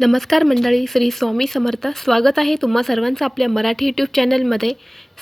नमस्कार मंडळी श्री स्वामी समर्थ. स्वागत आहे तुम्हा सर्वांचं आपल्या मराठी यूट्यूब चॅनलमध्ये.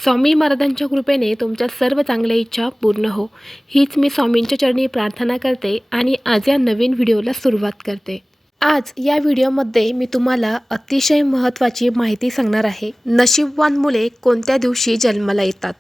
स्वामी महाराजांच्या कृपेने तुमच्या सर्व चांगल्या इच्छा पूर्ण हो. हीच मी स्वामींच्या चरणी प्रार्थना करते आणि आज या नवीन व्हिडिओला सुरुवात करते. आज या व्हिडिओमध्ये मी तुम्हाला अतिशय महत्त्वाची माहिती सांगणार आहे. नशीबवान मुले कोणत्या दिवशी जन्माला येतात?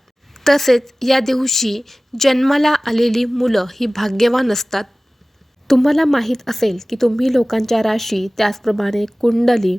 तसेच या दिवशी जन्माला आलेली मुलं ही भाग्यवान असतात. तुम्हाला माहीत असेल की तुम्ही लोकांच्या राशी त्याचप्रमाणे कुंडली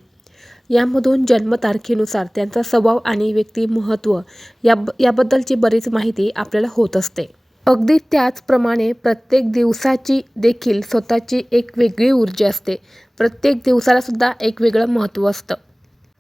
यामधून जन्मतारखेनुसार त्यांचा स्वभाव आणि व्यक्तिमहत्त्व या याबद्दलची बरीच माहिती आपल्याला होत असते. अगदी त्याचप्रमाणे प्रत्येक दिवसाची देखील स्वतःची एक वेगळी ऊर्जा असते. प्रत्येक दिवसालासुद्धा एक वेगळं महत्त्व असतं.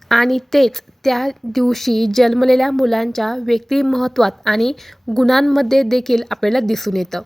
आणि तेच त्या दिवशी जन्मलेल्या मुलांच्या व्यक्तिमहत्त्वात आणि गुणांमध्ये देखील आपल्याला दिसून येतं.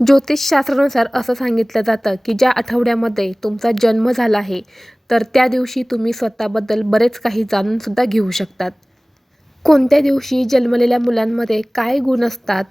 ज्योतिषशास्त्रानुसार असं सांगितलं जातं की ज्या आठवड्यामध्ये तुमचा जन्म झाला आहे तर त्या दिवशी तुम्ही स्वतःबद्दल बरेच काही जाणूनसुद्धा घेऊ शकतात. कोणत्या दिवशी जन्मलेल्या मुलांमध्ये काय गुण असतात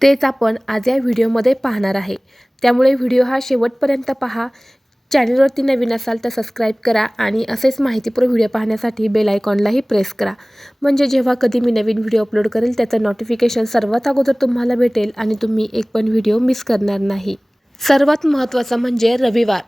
तेच आपण आज या व्हिडिओमध्ये पाहणार आहे. त्यामुळे व्हिडिओ हा शेवटपर्यंत पहा. चॅनलवरती नवीन असाल तर सबस्क्राईब करा आणि असेच माहितीपूर्व व्हिडिओ पाहण्यासाठी बेल आयकॉनलाही प्रेस करा. म्हणजे जेव्हा कधी मी नवीन व्हिडिओ अपलोड करेल त्याचं नोटिफिकेशन सर्वात अगोदर तुम्हाला भेटेल आणि तुम्ही एक पण व्हिडिओ मिस करणार नाही. सर्वात महत्त्वाचं म्हणजे रविवार.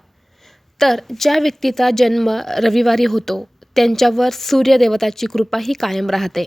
तर ज्या व्यक्तीचा जन्म रविवारी होतो त्यांच्यावर सूर्यदेवताची कृपा ही कायम राहते.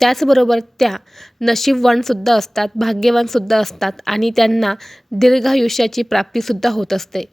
त्याचबरोबर त्या नशीबवानसुद्धा असतात भाग्यवानसुद्धा असतात आणि त्यांना दीर्घायुष्याची प्राप्तीसुद्धा होत असते.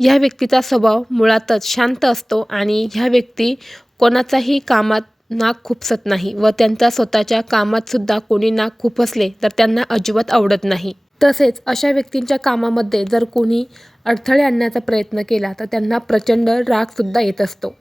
ह्या व्यक्तीचा स्वभाव मुळातच शांत असतो आणि ह्या व्यक्ती कोणाचाही कामात नाक खुपसत नाही व त्यांचा स्वतःच्या कामातसुद्धा कोणी नाक खुपसले तर त्यांना अजिबात आवडत नाही. तसेच अशा व्यक्तींच्या कामामध्ये जर कोणी अडथळे आणण्याचा प्रयत्न केला तर त्यांना प्रचंड रागसुद्धा येत असतो.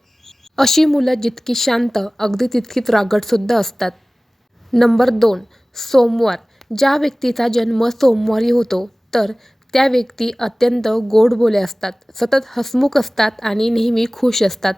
अशी मुलं जितकी शांत अगदी तितकीच रागटसुद्धा असतात. नंबर दोन सोमवार. ज्या व्यक्तीचा जन्म सोमवारी होतो तर त्या व्यक्ती अत्यंत गोड बोले असतात सतत हसमुख असतात आणि नेहमी खुश असतात.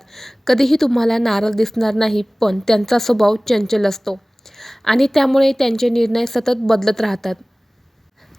कधीही तुम्हाला नाराज दिसणार नाही पण त्यांचा स्वभाव चंचल असतो आणि त्यामुळे त्यांचे निर्णय सतत बदलत राहतात.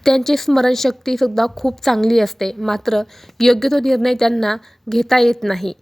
त्यांची स्मरणशक्तीसुद्धा खूप चांगली असते मात्र योग्य तो निर्णय त्यांना घेता येत नाही.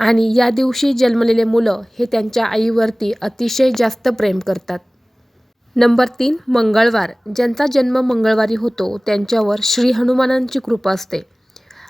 आणि या दिवशी जन्मलेले मुलं हे त्यांच्या आईवरती अतिशय जास्त प्रेम करतात. नंबर तीन मंगळवार. ज्यांचा जन्म मंगळवारी होतो त्यांच्यावर श्री हनुमानांची कृपा असते.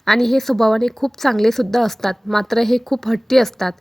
आणि हे स्वभावाने खूप चांगलेसुद्धा असतात. मात्र हे खूप हट्टी असतात.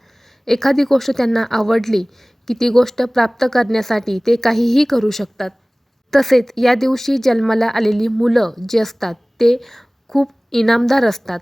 एखादी गोष्ट त्यांना आवडली की ती गोष्ट प्राप्त करण्यासाठी ते काहीही करू शकतात. तसेच या दिवशी जन्माला आलेली मुलं जी असतात ते खूप इनामदार असतात.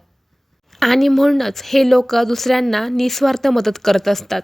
आणि म्हणूनच हे लोक दुसऱ्यांना निस्वार्थ मदत करत असतात.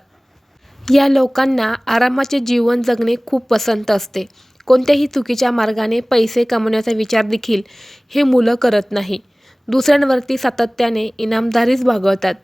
या लोकांना आरामाचे जीवन जगणे खूप पसंत असते. कोणत्याही चुकीच्या मार्गाने पैसे कमवण्याचा विचार देखील हे मुलं करत नाही. दुसऱ्यांवरती सातत्याने इनामदारीच भागवतात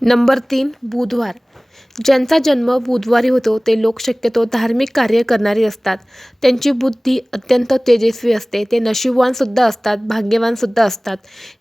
नंबर तीन बुधवार. ज्यांचा जन्म बुधवारी होतो ते लोक शक्यतो धार्मिक कार्य करणारी असतात. त्यांची बुद्धी अत्यंत तेजस्वी असते. ते नशीबवानसुद्धा असतात भाग्यवानसुद्धा असतात.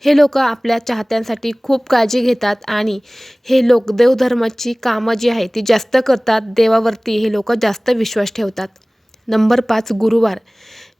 हे लोक आपल्या चाहत्यांसाठी खूप काळजी घेतात आणि हे लोक देवधर्माची कामं जी आहे ती जास्त करतात. देवावरती हे लोक जास्त विश्वास ठेवतात. नंबर पाच गुरुवार.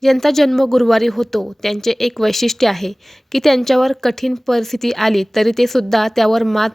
ज्यांचा जन्म गुरुवारी होतो त्यांचे एक वैशिष्ट्य आहे की त्यांच्यावर कठीण परिस्थिती आली तरी ते सुद्धा त्यावर मात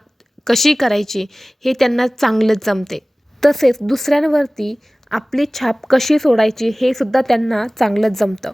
कशी करायची हे त्यांना चांगलंच जमते. तसेच दुसऱ्यांवरती आपली छाप कशी सोडायची हे सुद्धा त्यांना चांगलंच जमतं.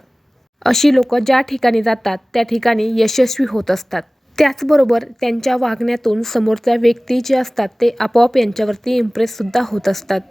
अशी लोक ज्या ठिकाणी जातात त्या ठिकाणी यशस्वी होत असतात. त्याचबरोबर त्यांच्या वागण्यातून समोरच्या व्यक्ती जे असतात ते आपोआप यांच्यावरती इम्प्रेससुद्धा होत असतात.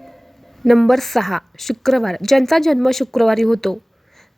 नंबर सहा शुक्रवार. ज्यांचा जन्म शुक्रवारी होतो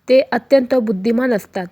ते अत्यंत बुद्धिमान असतात.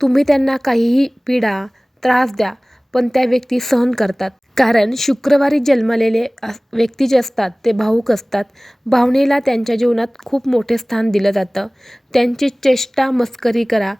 तुम्ही त्यांना काहीही पीडा त्रास द्या पण त्या व्यक्ती सहन करतात. कारण शुक्रवारी जन्मलेले व्यक्ती जे असतात ते भावूक असतात. भावनेला त्यांच्या जीवनात खूप मोठे स्थान दिलं जातं. त्यांची चेष्टा मस्करी करा.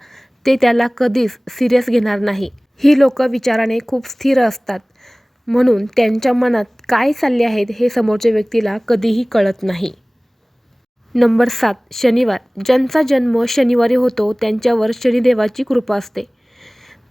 ते त्याला कधीच सिरियस घेणार नाही. ही लोक विचाराने खूप स्थिर असतात. म्हणून त्यांच्या मनात काय चालले आहेत हे समोरच्या व्यक्तीला कधीही कळत नाही. नंबर सात शनिवार. ज्यांचा जन्म शनिवारी होतो त्यांच्यावर शनिदेवाची कृपा असते.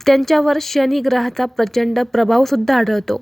त्यांच्यावर शनी ग्रहाचा प्रचंड प्रभावसुद्धा आढळतो.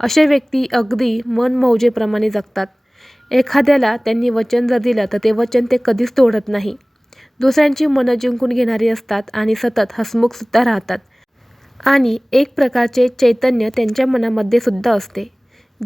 असे व्यक्ती अगदी मनमौजेप्रमाणे जगतात. एखाद्याला त्यांनी वचन जर दिलं तर ते वचन ते कधीच तोडत नाही. दुसऱ्यांची मनं जिंकून घेणारी असतात आणि सतत हसमुखसुद्धा राहतात. आणि एक प्रकारचे चैतन्य त्यांच्या मनामध्ये सुद्धा असते.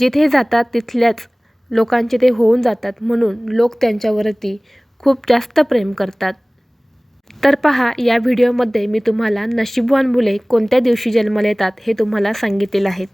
जिथे जातात तिथल्याच लोकांचे ते होऊन जातात म्हणून लोक त्यांच्यावरती खूप जास्त प्रेम करतात. तर पहा या व्हिडिओमध्ये मी तुम्हाला नशीबवान मुले कोणत्या दिवशी जन्माला येतात हे तुम्हाला सांगितलेलं आहे.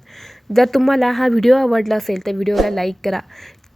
जर तुम्हाला हा व्हिडिओ आवडला असेल तर व्हिडिओला लाईक करा.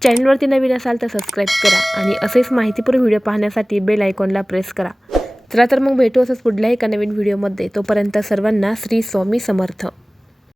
चॅनलवरती नवीन असाल तर सबस्क्राईब करा आणि असेच माहितीपूर्ण व्हिडिओ पाहण्यासाठी बेल आयकॉनला प्रेस करा. चला तर मग भेटू असंच पुढल्या एका नवीन व्हिडिओमध्ये. तोपर्यंत सर्वांना श्री स्वामी समर्थ.